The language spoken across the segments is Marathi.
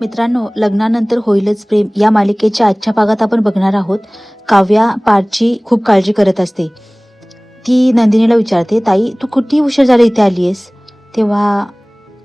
मित्रांनो लग्नानंतर होईलच प्रेम. या मालिकेच्या आजच्या भागात आपण बघणार आहोत काव्या पारची खूप काळजी करत असते. ती नंदिनीला विचारते ताई तू कुठे उशीर झाला इथे आली आहेस तेव्हा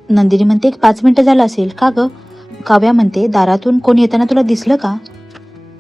नंदिनी म्हणते एक पाच मिनटं झालं असेल. का ग? काव्या म्हणते दारातून कोण येताना तुला दिसलं का?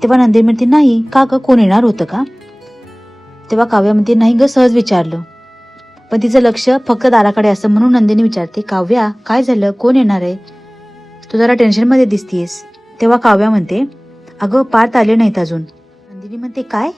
तेव्हा नंदिनी म्हणते नाही. का ग? कोण येणार होतं का? तेव्हा काव्या म्हणते नाही ग सहज विचारलं. पण तिचं लक्ष फक्त दाराकडे असं म्हणून नंदिनी विचारते काव्या काय झालं? कोण येणार आहे? तू जरा टेन्शनमध्ये दिसतीयस. तेव्हा काव्या म्हणते अगं पार्थ आले नाहीत अजून. नंदिनी म्हणते काय?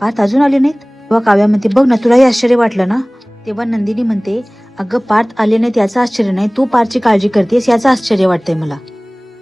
पार्थ अजून आले नाहीत? तेव्हा काव्या म्हणते बघ ना तुलाही आश्चर्य वाटलं ना? तेव्हा नंदिनी म्हणते अगं पार्थ आले नाहीत याचं आश्चर्य नाही. तू पार्थची काळजी करतेस याचं आश्चर्य वाटतंय मला.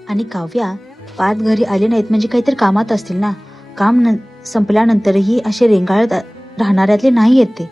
आणि काव्या पार्थ घरी आले नाहीत म्हणजे काहीतरी कामात असतील ना? काम न संपल्यानंतरही असे रेंगाळत राहणाऱ्यातले नाही येत ते.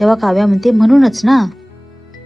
तेव्हा काव्या म्हणते म्हणूनच ना?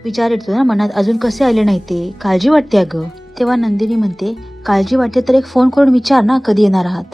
विचार येतो ना मनात अजून कसे आले नाही ते? काळजी वाटते अगं. तेव्हा नंदिनी म्हणते काळजी वाटते तर एक फोन करून विचार ना कधी येणार आहात.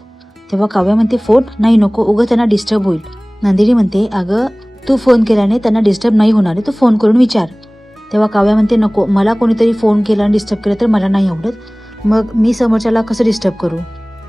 तेव्हा काव्या म्हणते फोन नाही नको उगं त्यांना डिस्टर्ब होईल. नंदिनी म्हणते अगं तू फोन केल्याने त्यांना डिस्टर्ब नाही होणार आहे तू फोन करून विचार. तेव्हा काव्या म्हणते नको मला कोणीतरी फोन केला आणि डिस्टर्ब केलं तर मला नाही आवडत. मग मी समोरच्याला कसं डिस्टर्ब करू?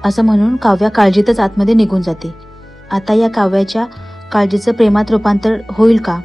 असं म्हणून काव्या काळजीतच आतमध्ये निघून जाते. आता या काव्याच्या काळजीचं प्रेमात रूपांतर होईल का?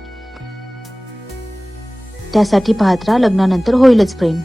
त्यासाठी पाहत राहा लग्नानंतर होईलच प्रेम.